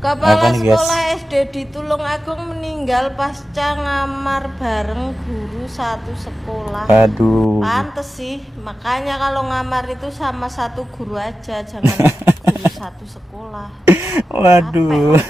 Kepala sekolah SD di Tulung Agung meninggal pasca ngamar bareng guru satu sekolah. Waduh. Pantes sih, makanya kalau ngamar itu sama satu guru aja, jangan guru satu sekolah. Waduh.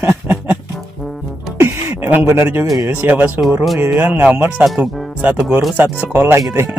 Emang benar juga ya, siapa suruh gitu kan ngamar satu satu guru satu sekolah gitu ya.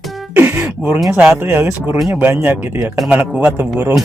Burungnya satu ya guys, gurunya banyak gitu ya. Kan mana kuat tuh burung.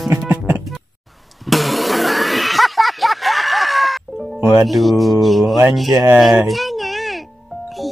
Waduh, anjay.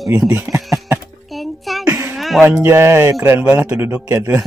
Ini. Anjay, keren banget tuh duduknya tuh.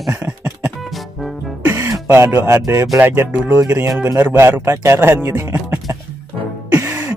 Waduh, ade belajar dulu gitu yang bener baru pacaran gitu.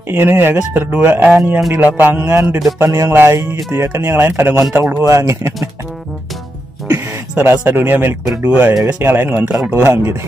Ini ya guys berduaan yang di lapangan di depan yang lain gitu ya kan yang lain pada ngontrak doang. Gitu. Serasa dunia milik berdua ya guys yang lain ngontrak doang gitu.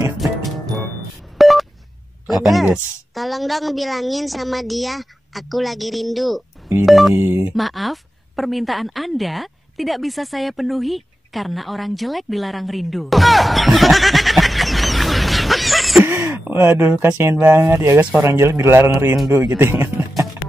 Apa nih guys? Tolong dong bilangin sama dia, aku lagi rindu. Widih. Maaf, permintaan Anda tidak bisa saya penuhi karena orang jelek dilarang rindu. Waduh, kasihan banget ya guys orang jelek dilarang rindu gitu ya.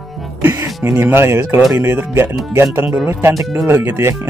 Minimal ya guys kalau rindu itu ga- ganteng dulu, cantik dulu gitu ya.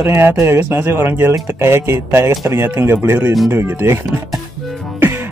ternyata ya guys nasib orang jelek kayak kita ya guys ternyata nggak boleh rindu gitu ya.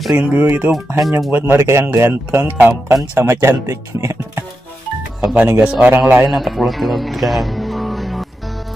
Rindu itu hanya buat mereka yang ganteng, tampan, sama cantik ini. Apa nih guys? Orang lain 40 kg.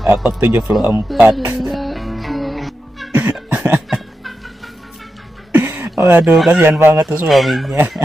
Aku 74. Waduh, kasihan banget tuh suaminya.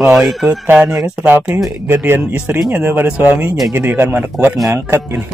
Mau ikutan ya guys, tapi gedean istrinya daripada suaminya gini kan mana kuat ngangkat gini.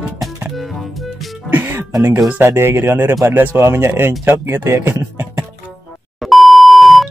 Mending gak usah deh gitu kan daripada suaminya encok gitu ya kan.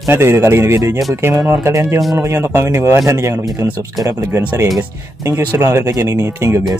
Nah itu video kali ini videonya. Bagaimana menurut kalian. Jangan lupa untuk komen di bawah Dan jangan lupa untuk subscribe Dan share ya guys. Thank you. Sudah mampir ke channel ini. Thank you guys